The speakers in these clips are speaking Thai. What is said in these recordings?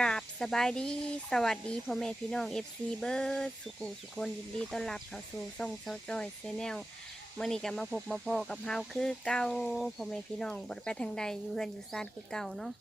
กราบสบายดีสวัสดีพ่อแม่พี่น้องเอฟซีเบิร์ดสุกูสุคนยินดีต้อนรับเข้าสู่ซ่องเซาจอยเซแนลเมื่อนี้ก็มาพบมาพอกับเฮาคือเก่าพ่อแม่พี่น้องบดไปทางใดอยู่เฮือนอยู่ซ่านคือเก่าเนาะ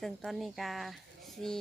ซึ่งตอนนี้ก็สี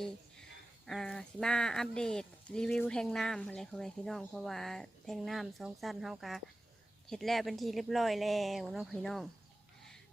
อ่าสิมาอัปเดตรีวิวแทงน้ำอะไรพ่อแม่พี่น้องเพราะว่าแทงน้ำสองสั้นเฮาก็เฮ็ดแล้วเป็นที่เรียบร้อยแล้วเนาะพี่น้อง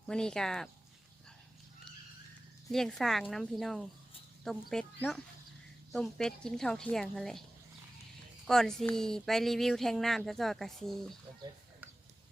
เมื่อนี้ก็เลี้ยงสร้างน้ำพี่น้อง ต้มเป็ดเนาะต้มเป็ดกินข้าวเที่ยงอะไรก่อนสีไปรีวิวแทงน้ำจะจอยกับสี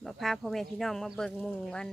มาพาพ่อแม่พี่น้องมาเบิกหมูอัน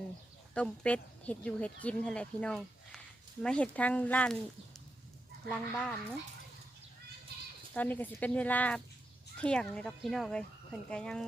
ต้มเป็ดเห็ดอยู่เห็ดกินอะไรพี่น้อง มาเห็ดทางร้านล้างบ้านเนาะตอนนี้ก็สิเป็นเวลาเที่ยงเลยดอกพี่น้องเลยเพิ่นก็ยัง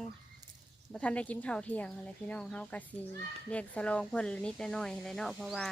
บ่ทันได้กินข้าวเที่ยงอะไรพี่น้องเฮาก็สิเรียกสลองเพิ่นลนิดหน่อยอะไรเนาะเพราะว่า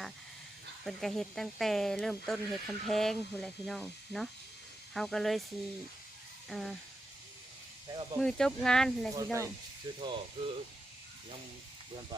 เป็นกระเห็ดตั้งแต่เริ่มต้นเห็ดคำแพงพูดเลยพี่น้องเนาะเขาก็เลยสีอ่ามือจบงานพู้นเลยพี่น้อง ชื่อท่อคือยังเบื่อนไป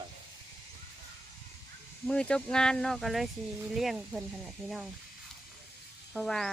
มือจบงานเนาะก็เลยสีเลี้ยงเพิ่นพันแหละพี่น้อง เพราะว่า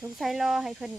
ชงใช้รอให้เพิ่น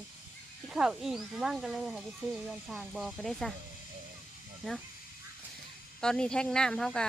ที่เขาวอิ่มผู้ว่างก็เลยให้ไปซื้อยันสร้างบอกก็ได้ซะเนาะตอนนี้แท่งน้ำเขาก็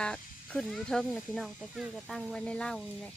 ขึ้นอยู่เทิงนะพี่น้องตะกี้ก็ตั้งไว้ในเหล้านี่แหละ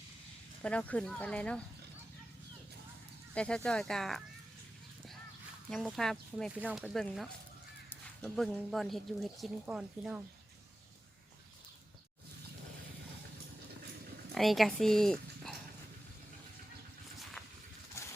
เพิ่นเอาขึ้นไปเลยเนาะแต่ถ้าจอยกะยังบ่พาพ่อแม่พี่น้องไปเบิ่งเนาะมาเบิ่งบอนเห็ดอยู่เห็ดกินก่อนพี่น้อง อันนี้กะสี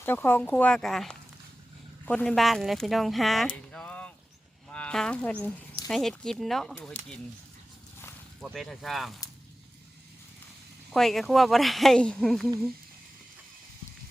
เจ้าของครัวกะคนในบ้านเลยพี่น้องหาพี่น้องมาหาเพิ่นให้เห็ดกินเนาะเฮ็ดอยู่ให้กิน วัวเป็ดให้ช่างข่อยกะครัวบ่ได้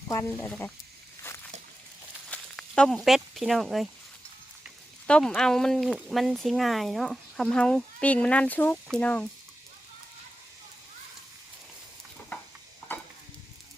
ควันอะไรต้มเป็ดพี่น้องเอ้ยต้มเอามันมันสิง่ายเนาะคำเฮาปิ้งมันนั่นชุกพี่น้อง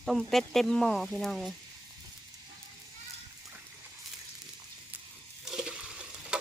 ต้มเป็ดเต็มหม้อพี่น้องเลย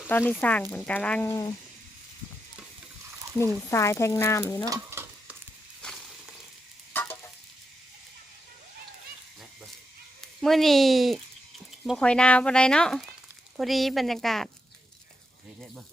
ตอนนี้สร้างเหมือนกำลัง หนึ่งทรายแทงน้ำอยู่เนาะเมื่อนี้บ่ค่อยหนาวปานใดเนาะพอดีบรรยากาศ เฮ็ดเฮ็ดเบิ่ง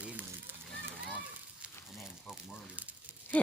นี่มันยังบ่ฮอดคะแนนพกมืออยู่เฮ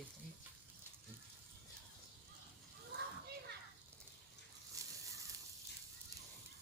็ดเฮ็ด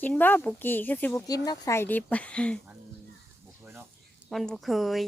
กินบ่ปุกกี้คือสิบ่กินนอกใส่ดิบ มันบ่เคยเนาะมันบ่เคย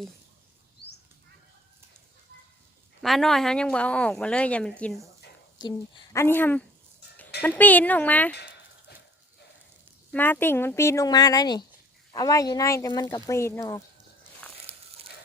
มาหน่อยเฮายังบ่เอาออกมาเลยอย่ามันกินกิน อันนี้ทำมันปีนออกมา มาติ่งมันปีนออกมาได้นี่ เอาไว้อยู่ในแต่มันก็ปีนออก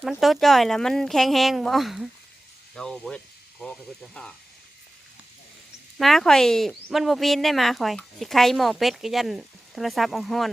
มันโตจ่อยแล้วมันแข็งแห้งบ่เจ้าบ่เฮ็ดขอให้เพิ่นจะหามาข่อย มันบ่ปีนได้มาข่อย สิไข่หม้อเป็ดก็ยัน โทรศัพท์อองฮ้อน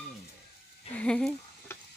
อืม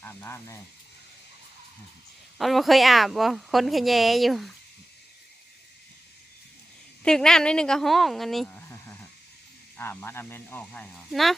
อาบน้ำแน่มันบ่เคยอาบบ่คนขยแยอยู่ถึกน้ำนิดนึงก็ห้องอันนี้อาบมันอาเมนออกให้เหรอเนาะ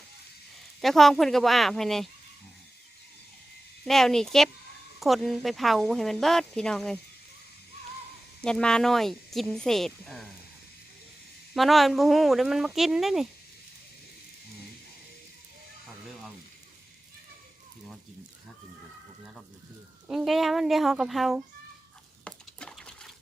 เจ้าของเพิ่นก็บ่อาบให้แน่แล้วนี่เก็บคนไปเผาให้มันเบิดพี่น้องเอ้ยยันมาหน่อยกินเศษเออมาหน่อยมันบ่ฮู้เดี๋ยวมันมากินได้นี่ อืมเขาเรื่องเอาที่มันกินน่ากินอยู่พวกนี้เรากินที่ มันก็ยามันเดียวเฮากะเพรา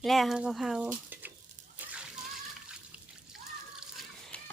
แล้วเฮากะเพรา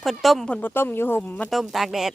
เพิ่นต้มเพิ่นบ่ต้มอยู่ห่มมาต้มตากแดด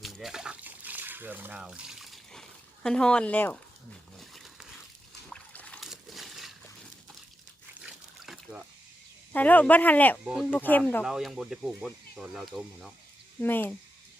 ดีแล้วเกลือมะนาวมันฮ้อนแล้วอืมก็แต่เราบ่ทันแล้วโบมันบ่เค็มดอกเรายังบนจะปลูกบนตอนเราต้มเนาะแม่น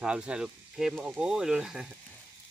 ถ้าใช่ลูกเค็มเอาโก้ยเลย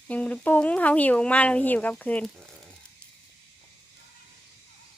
ยังบ่ได้ปรุงเฮาหิวออกมาเราหิวกลับคืน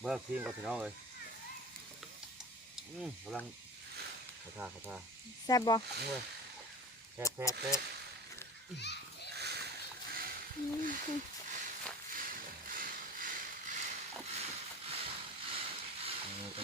เบิกทีมกับพี่น้องเลยอืมกำลังขอทาขอทาแซ่บบ่เอ้ยแซ่บแซ่บแซ่บ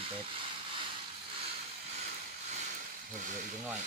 เป็ดเพิ่มเหลืออีกนิดหน่อย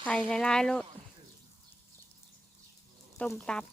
ไข่ลายๆโลด ต้มตับ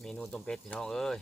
เมนูต้มเป็ดพี่น้องเอ้ย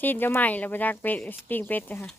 สิ้นจะใหม่แล้วไปจากเป็ดสปริงเป็ดจ้ะค่ะ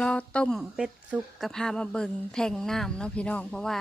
รอต้มเป็ดสุกกระพามาเบิ่งแทงน้ำเนาะพี่น้อง เพราะว่า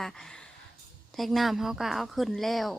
แทงน้ำเขาก็เอาขึ้นแล้ว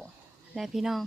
แล้วพี่น้อง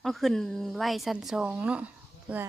เอาขึ้นไว้สันสองเนาะเพื่อ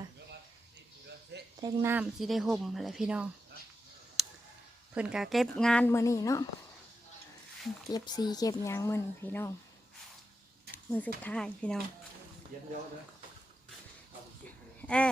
แทงน้ำสิได้ห่มอะไรพี่น้อง เพิ่นก็เก็บงานมื้อนี้เนาะเก็บสีเก็บหยางมื้อนี้พี่น้อง มือสุดท้ายพี่น้อง เอ้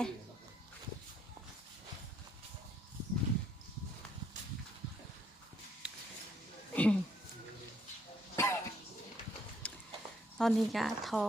ตอนนี้ก็ทอ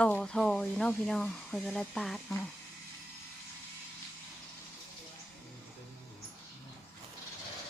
ต่อทออยู่เนอกพี่น้องเขาจะไล่ปาดเนาะ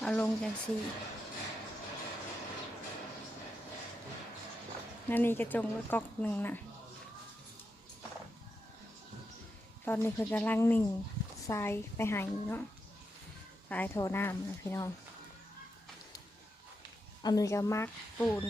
เอาลงจังสี่ นั่นนี่กระจงไว้กอกหนึ่งนะตอนนี้เพิ่นกำลังหนึ่งทรายไปหายเนาะทรายโทน้ำนะพี่น้องอันนี้ก็มักปูน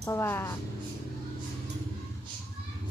เพราะว่า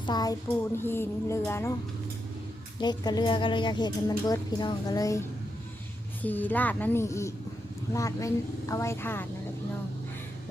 ทรายปูนหินเรือเนาะเล็กกับเรือก็เลยอยากเห็นให้มันเบิดพี่น้องก็เลย สีลาดนั่นนี่อีกลาดไว้เอาไว้ทานนะ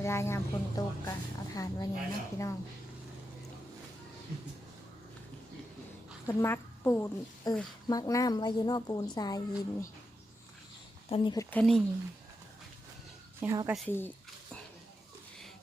วลายามฝนตกก็เอาทานว้นี่นะพี่น้องคนมักปูน เออ มักน้ำไว้อยู่นอกปูนทรายหินนี่ตอนนี้เพิ่นก็นิ่งนี่เขากะสี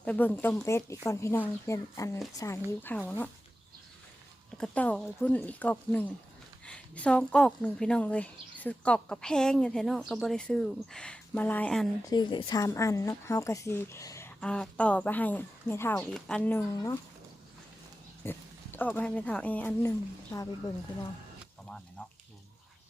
ไปเบิ่งต้มเป็ดอีกก่อนพี่น้องเพื่อนอันสางยิ้วเขาเนาะแล้วก็ต่อพุ่นอีกกอกหนึ่งสองกอกหนึ่งพี่น้องเลยซื้อกอกกับแพงอยู่แท้เนาะก็บริซื้อมาลายอันซื้อสามอันเนาะเฮากะสี ต่อไปให้แม่เท่าอีกอันหนึ่งเนาะต่อไปให้แม่เท่าเองอันหนึ่งลาไปเบิ่งพี่น้องประมาณไหนเนาะ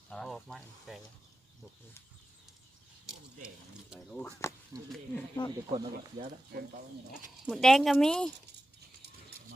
เอาละออกมาแตกดุกใส่ลูกมันจะคนแล้วก็ยาละคนเปล่าเนี่ยเนาะหมดแดงก็มี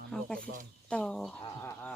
เฮากะสิต่ออ่าอ่าอ่า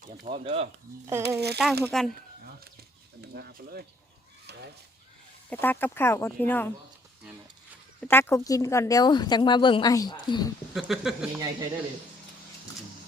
เตรียมพร้อมเด้อเออเดี๋ยวตั้งพวกกันเป็นงาไปเลยไปตักกับข้าวก่อนพี่น้องนั่นแหละ ไปตักเขากินก่อนเดี๋ยวจังมาเบิ่งใหม่ มีไงใครได้เลย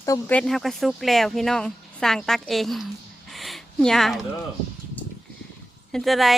ต้มเป็ดเฮากระซุกแล้วพี่น้องสร้างตักเองอย่าเอาเด้อเห็นจะไร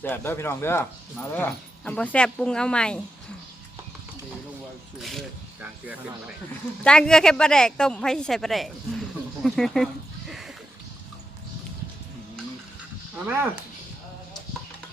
แซ่บเด้อพี่น้องเด้อ มาเด้อเอาบ่แซ่บปรุงเอาใหม่ดีลงวันสูเลยกลางเกลือขึ้นมาเลยจางเกลือแค่ปลาแดกต้มให้ใส่ปลาแดกเอาแม่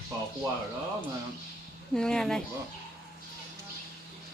ขอครัวเหรอมา นี่อะไร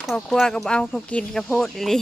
พอครัวกับเอาเขากินกระโพดอีหลี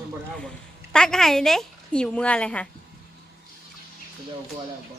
คนบ่ได้เอาบ่ตักให้เด้หิวเมื่อเลยค่ะจะเรียกครัวแล้วบ่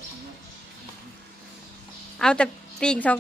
เอาแต่ปิ้งสอง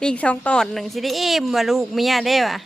ปิ้งสองตอนหนึ่งสิได้อิ่มว่าลูกเมียได้ปะ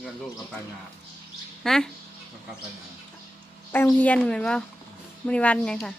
เงินลูกกับไปงานฮะกับไปงานไปโรงเรียนเหมือนว่ามื้อนี้วันหยังค่ะ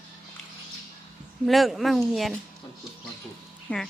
เลิกแล้วมาโรงเรียนคนขุดคนขุดฮะ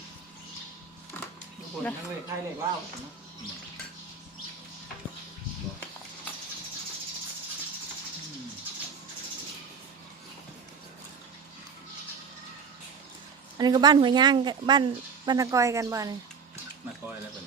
คนทั้งเลยไทยเล็กเล่านะอันนี้ก็บ้านหัวย่างกันบ้านบ้านตะกอยกันบ้านยมาคอยแล้วเป็น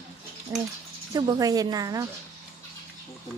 เออซึ่งบ่เคยเห็นหนาเนาะคุณ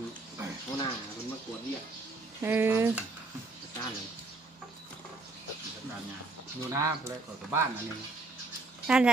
หัวหน้าคุณมากวดเรียกเออด้านเลยการงานอยู่หน้าเลยขอกับบ้านอันนี้ท่านใด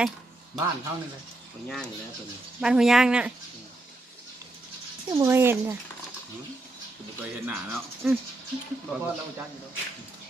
บ้านเขานี่เลย คนย่างอยู่แล้วตัวนี้บ้านหัวย่างนะซึ่งบ่เคยเห็นจ้ะผมเคยเห็นหนาแล้วอืมเราก็เราจักอยู่แล้ว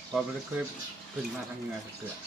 พอไปเคยขึ้นมาทางเหนือสักเกือบ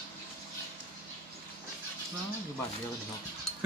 เนาะอยู่บ้านเดียวกันเนาะ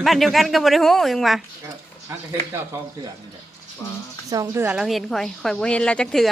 บ้านเดียวกันก็บ่ได้ฮู้ยังว่าก็ฮักก็เห็นเจ้าทองเถื่อนนี่แหละว่าสองเถื่อเราเห็นข่อยข่อยบ่เห็นเราจักเถื่อ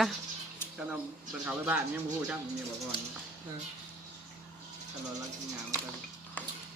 ก็นำเป็นเขาไปบ้านเนี่ยมูฮู้จังเนี่ยบอกก่อนตลอดรักงานแล้วกัน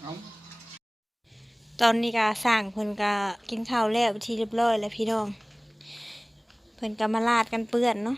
เอ้า ตอนนี้ก็สร้างเพิ่นก็กินข้าวแล้วเป็นที่เรียบร้อยแล้วพี่น้อง เพิ่นก็มาลาดกันเปื้อนเนาะ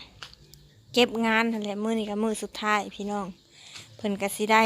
เก็บงานนั่นแหละมือนี้ก็มือสุดท้ายพี่น้อง เพิ่นก็สิได้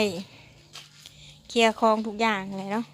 เคลียร์ของทุกอย่างเลยเนาะ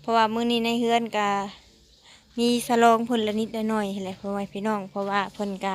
เพราะว่ามือนี้ในเฮือนก็มีสลองเพิ่นละนิดละหน่อยแหละเพราะว่าพี่น้อง เพราะว่าเพิ่นก็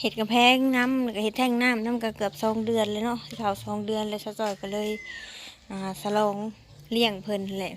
เห็ดกระแพงน้ำแล้วก็เห็ดแท่งน้ำน้ำก็เกือบสองเดือนเลยเนาะที่เขาสองเดือนเลยซะจ่อยก็เลยอ่าสลอง เลี้ยงเพิ่นแหละ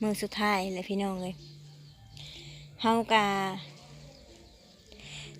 มือสุดท้ายแหละพี่น้องเลยเฮากา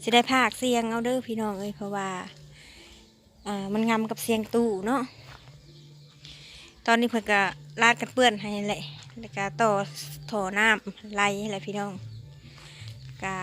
จะได้ภาคเสียงเอาเด้อพี่น้องเลยเพราะว่าอ่ามันงำกับเสียงตู้เนาะตอนนี้เพิ่นก็ลาดกันเปื้อนให้แหละแล้วก็ต่อถอน้ำไหลให้แหละพี่น้องกา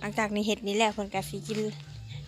หลังจากนี้เห็ดนี้แหละเพิ่นก็สิกิน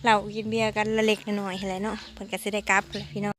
เรากินเบียร์กันละเล็กละน้อยอะไรเนาะเพิ่นก็สิได้กลับแหละพี่น้อง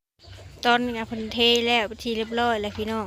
ตอนนี้เพิ่นเทแล้วทีเรียบร้อยแล้วพี่น้อง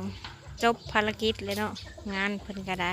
จบภารกิจเลยเนาะงานเพิ่นก็ได้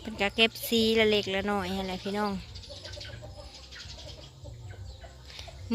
เพิ่นก็เก็บซีละเล็กละน้อยอะไรพี่น้อง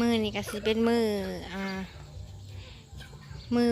มือนี่ก็สิเป็นมืออ่ามือ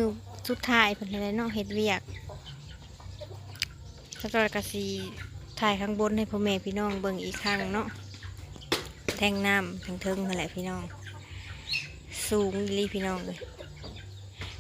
สุดท้ายเพิ่นเลยเนาะเฮ็ดเวียกแล้วก็กสิถ่ายข้างบนให้พ่อแม่พี่น้องเบิ่งอีกครั้งเนาะแทงน้ำทั้งเทิงนั่นแหละพี่น้อง สูงอีลีพี่น้องเลย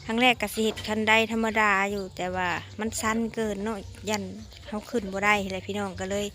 ครั้งแรกกสิเห็ดคันไดธรรมดาอยู่แต่ว่ามันสั้นเกินเนาะยันเขาขึ้นบ่ได้เลยพี่น้องก็เลย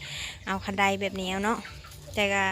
เอาคันไดแบบนี้เนาะแต่ก็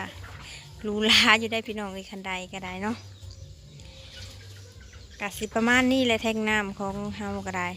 รูลาอยู่ได้พี่น้องเลยคันไดก็ได้เนาะกสิประมาณนี้เลยแทงน้ำของเฮาก็ได้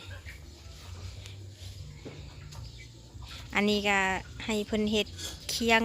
อันนี้ก็ให้เพิ่นเห็ดเคียง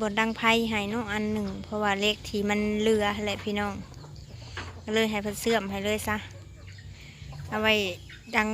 บนดังไพ่ให้เน้องอันหนึ่ง เพราะว่าเลขที่มันเรือแหละพี่น้อง ก็เลยให้เพิ่นเสื่อมให้เลยซะเอาไว้ดัง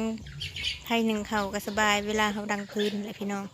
ไพ่หนึ่งเขาก็สบายเวลาเขาดังพื้นแหละพี่น้อง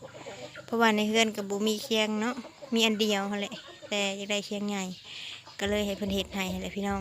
เพราะว่าในเฮือนกับบุมีเคียงเนาะมีอันเดียวหั่นแหละแต่อยากได้เคียงใหญ่ก็เลยให้เพิ่นเห็ดให้แหละพี่น้อง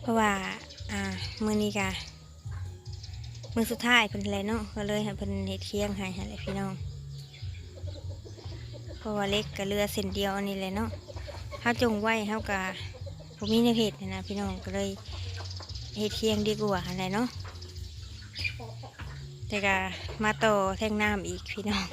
เพราะว่าอ่ามือนี้กะมือสุดท้ายเพิ่นแหละเนาะก็เลยให้เพิ่นเห็ดเคียงให้แหละพี่น้อง เพราะว่าเล็กกับเรือเส้นเดียวอันนี้เลยเนาะเขาจงไว้เขากับ ผมมีในเพจนะนะพี่น้องก็เลยเฮ็ดเคียงดีกว่าอะไรเนาะแต่ก็มาต่อแท่งน้ำอีกพี่น้อง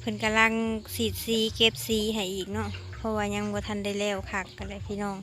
เพิ่นกำลังสีดสีเก็บสีให้อีกเนาะเพราะว่ายังบ่ทันได้แล้วคักกันเลยพี่น้อง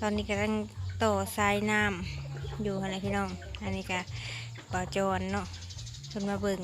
ตอนนี้กำลังต่อสายน้ำอยู่อะไรพี่น้อง อันนี้ก็ปอจรเนาะเพิ่นมาเบิ่ง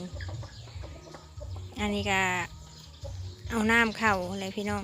อันนี้ก็เอาน้ำเข่าอะไรพี่น้อง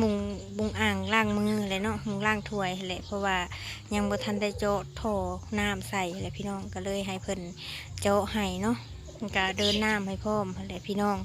มุงบุงอ่างล้างมืออะไรเนาะมุงล้างถ้วยอะไรเพราะว่ายังบ่ทันได้เจาะท่อน้ำใส่อะไรพี่น้องก็เลยให้เพิ่นเจาะให้เนาะก็เดินน้ำให้พร้อมอะไรพี่น้อง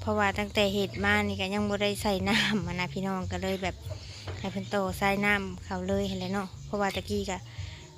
เพราะว่าตั้งแต่เหตุมานี่ก็ยังบ่ได้ใส่น้ำนะพี่น้องก็เลยแบบให้เพิ่นโตใส่น้ำเขาเลยอะไรเนาะเพราะว่าตะกี้ก็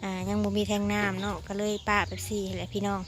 อ่ายังบ่มีแทงน้ำเนาะก็เลยป้าไปซี่อะไรพี่น้อง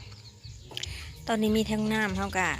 ตอนนี้มีแทงน้ำเขากะ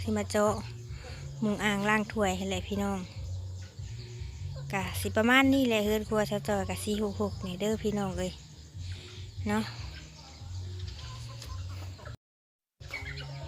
ที่มาโจะ มุงอ่างล่างถ้วยให้เลยพี่น้องกะสิประมาณนี้แหละเฮือนครัวชาวจอยกะสี่หกหกนี่เด้อพี่น้องเลยเนาะ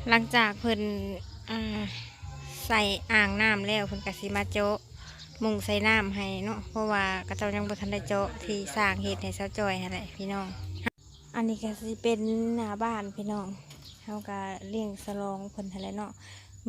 หลังจากเพิ่นใส่อ่างน้ำแล้วเพิ่นกะสิมาโจะมุงใส่น้ำให้เนาะเพราะว่ากระเจ้ายังบ่ทันได้โจะที่สร้างเฮ็ดให้ชาวจอยให้เลยพี่น้อง อันนี้ก็สิเป็นหน้าบ้านพี่น้องเขาก็เลี้ยงสลองเพิ่นหั่นแหลเนาะ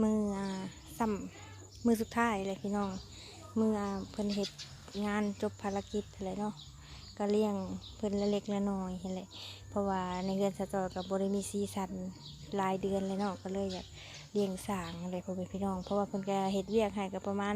มืออ่า ซ้ำมือสุดท้ายเลยพี่น้องมืออ่าเพิ่นเฮ็ดงานจบภารกิจหั่นแหละเนาะก็เลี้ยงเพิ่นละเล็กละน้อยหั่นแหละเพราะว่าในเรือนสะจอกับบริมีซีซันรายเดือนเลยเนาะก็เลยอยากเลี้ยงสางอะไรพวกพี่น้อง เพราะว่าเพิ่นก็เฮ็ดเวียกให้ก็ประมาณ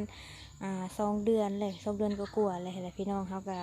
อ่าสองเดือนเลยสองเดือนก็กลัวๆเลยหั่นแหละพี่น้องเขาก็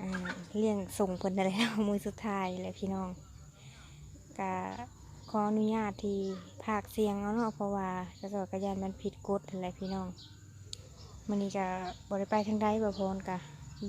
อ่าเลี้ยงส่งเพิ่นอะไรเนาะมือสุดท้ายเลยพี่น้องก็ ขออนุญาตที่ภาคเสียงเอาเนาะเพราะว่าจะสอดกระยานมันผิดกฎอะไรพี่น้องมันนี้ก็บริไปทางใดบ่พรกะ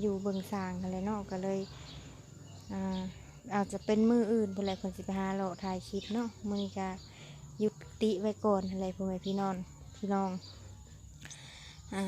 อยู่เบิงสร้างอะไรเนาะก็เลยอ่าอาจจะเป็นมืออื่นเพื่อะไรคนสิไปหาเลถ่ายคลิปเนาะมือนี้ก็ยุติไว้ก่อนอะไรพ่อแม่พี่น้องพี่น้องอ่า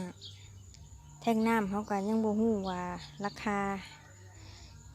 แท่งน้ำเขาก็ยังบ่ฮู้ว่าราคา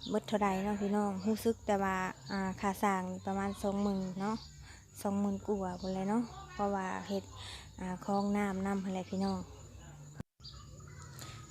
เบิดเท่าใดเนาะพี่น้องรู้สึกแต่ว่าอ่าค่าสร้างประมาณสองหมื่นเนาะสองหมื่นกว่าคนเลยเนาะเพราะว่าเฮ็ดอ่าคลองน้ำน้ำอะไรพี่น้อง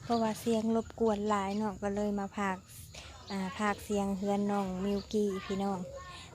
เพราะว่าเสียงรบกวนหลายเนาะก็เลยมาพากอ่าพากเสียงเฮือนน้องมิวกี้พี่น้อง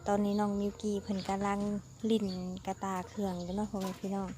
ตอนนี้น้องมิวกี้เพิ่นกำลังลิ่นกระตาเครื่องอยู่เนาะพ่อแม่พี่น้อง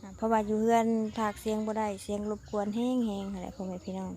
อ่าเพราะว่าอยู่เฮือนพากเสียงบ่ได้เสียงรบกวนแห้งๆอะไรพ่อแม่พี่น้อง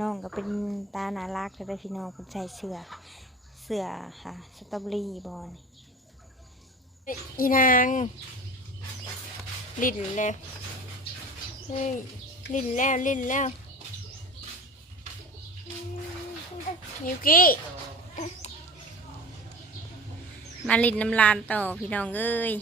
น้องก็เป็นตาหนารักเลยพี่น้องคนใส่เสื้อเสื้อค่ะสตรอเบอรี่บอลอีนางลิ้นแล้วเฮ้ยลิ้นแล้วลิ้นแล้วมิวกี้มาลิ้นน้ำลานต่อพี่น้องเอ้ย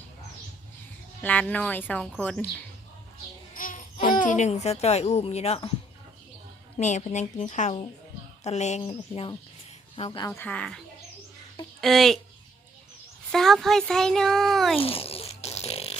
ลานหน้อยสองคน คนที่หนึ่งสะจอยอุ้มอยู่เนาะ แม่เพิ่นยังกินข้าวตะแลงอยู่พี่น้องเอาก็เอาทา เอ้ยสาวพลอยใส่หน่อย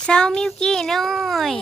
สาวมิวกี้หน่อย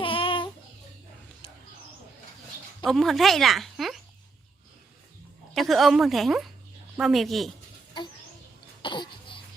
อมผักไทยล่ะหึจะคืออมผักไทยหึบ่มิวกี้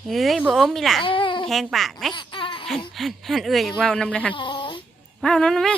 เฮ้ยบ่อมอีล่ะแทงปากเด้หันหันหันเอ้ยอยากเว้ำเลยหันว้าวน้ำนะแม่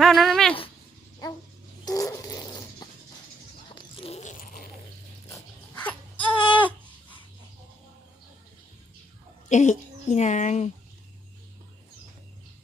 ว้าวน้ำนะแม่ เอ้ยอีนาง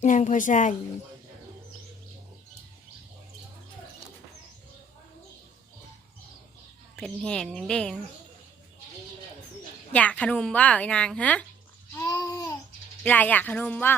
นางพอใส่เป็นแหนอย่างเด่นอยากขนมบ่อีนางฮะอีหลายอยากขนมบ่